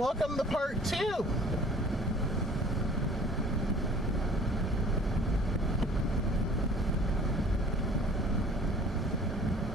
welcome to part two.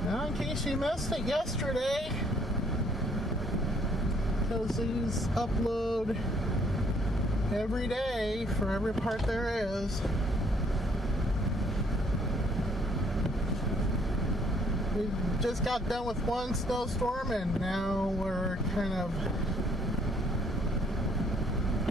Now, in case you missed it yesterday, these upload every day for every part there is. We just got done with one snowstorm and now we're kind of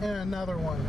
in another one.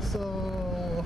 So,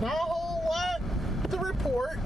not a whole lot to report,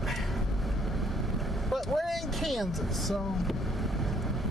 but we're in Kansas, so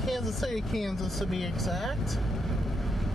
Kansas City, Kansas to be exact.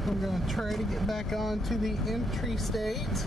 I'm going to try to get back onto the interstate.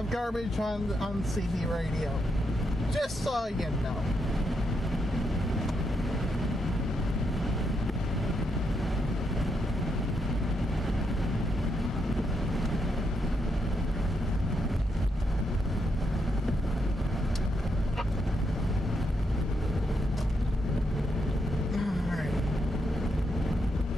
have garbage on on CB radio. Just so you.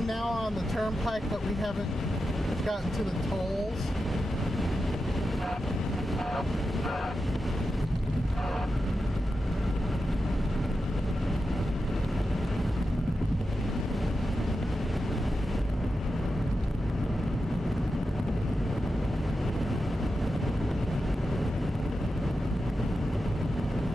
Now on the turnpike, but we haven't gotten to the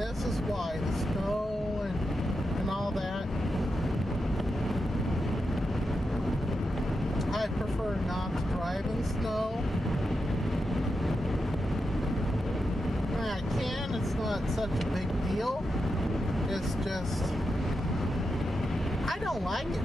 this is why the snow and, and all that. I prefer not to drive in snow. I can, it's not such a big deal. It's just, I don't like it.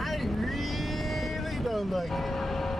I really don't like it.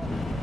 One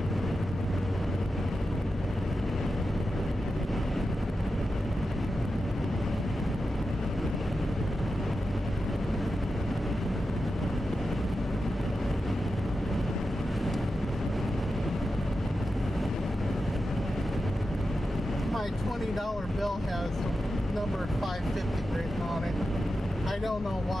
I don't know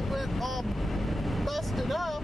windshield went all busted up,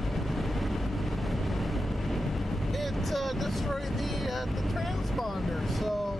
it uh, destroyed the uh, the transponder. So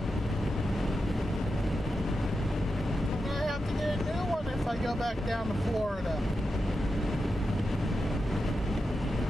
I'm gonna have to get a new one if I go back down to Florida.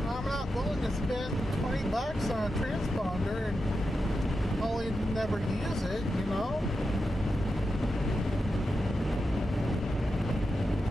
I'm not willing to spend 20 bucks on a transponder and only never use it, you know?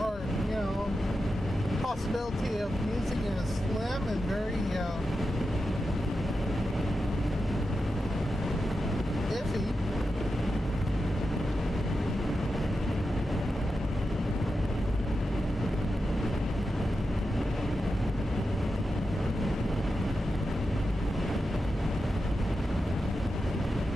Or, you know, possibility of using it is slim and very uh,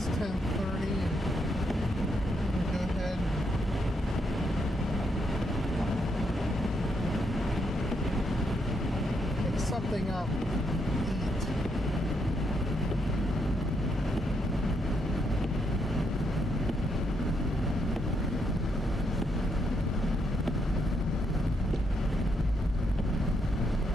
Almost 10:30 and we'll go ahead and pick something up to eat.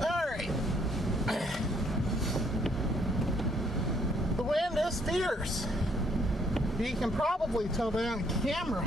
Alright. The wind is fierce. You can probably tell that on camera.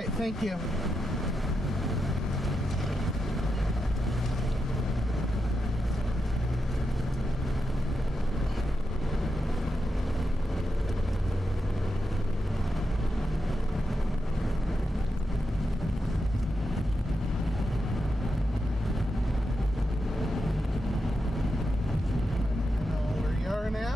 Right, thank you.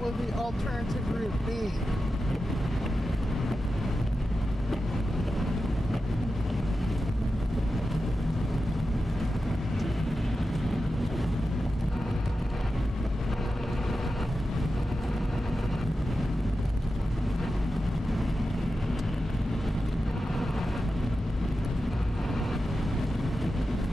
Would the alternative route be?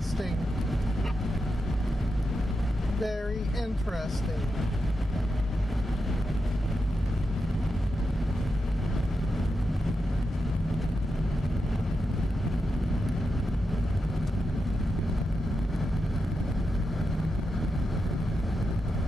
interesting. Very interesting.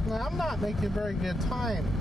Now, I'm not making very good time.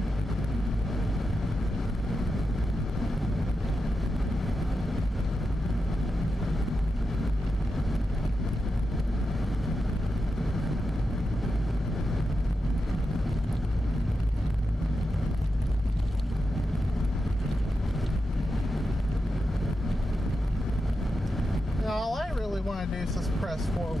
makes us press forward.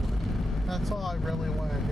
That's all I really want to do.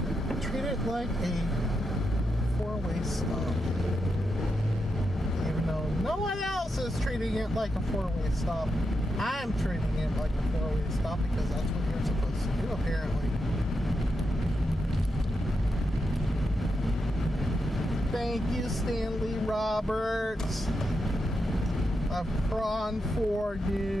on for you.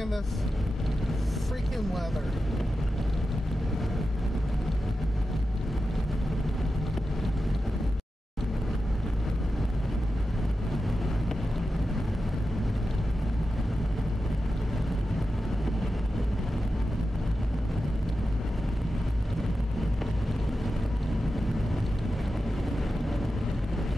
in this?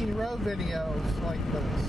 making road videos like this.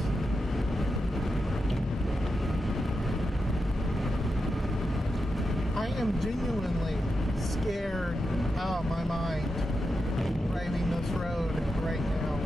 I am genuinely scared out of my mind driving this road right now.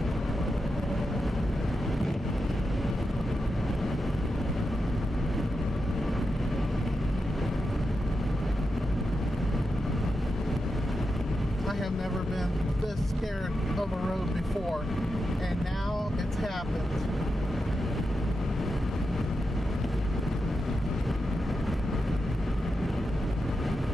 I have never been this scared of a road before.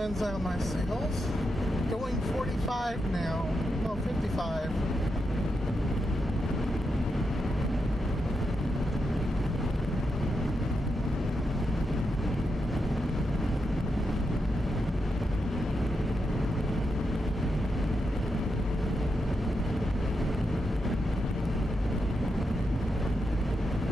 That took the winds out of my sails. Going 45 now. No, 55.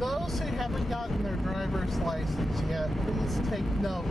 Those who haven't gotten their driver's license yet, please take note.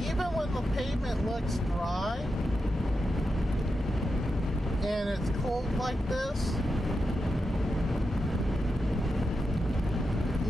Even when the pavement looks dry and it's cold like this,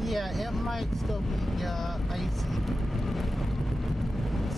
yeah, it might still be uh, icy.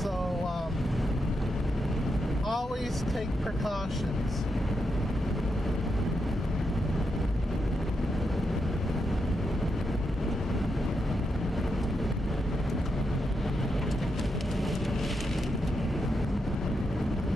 So, um, always take precautions.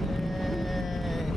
Yay.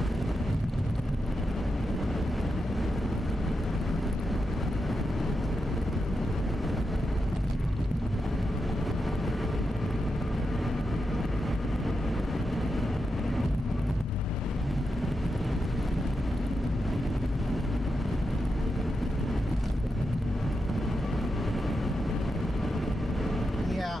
Yeah,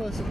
I,